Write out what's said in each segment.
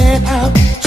it out.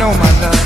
know, my love.